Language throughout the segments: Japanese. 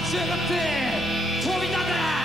立ち上がって飛び立て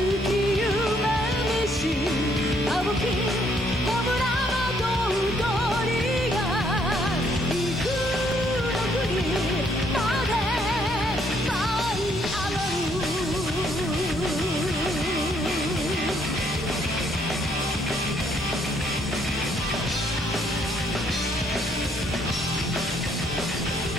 月夢見し青き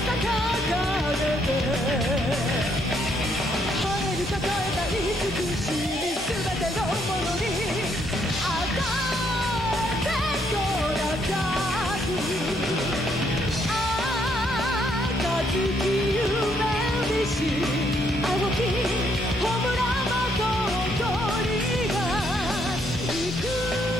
戦うか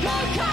Go, go!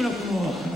クラブ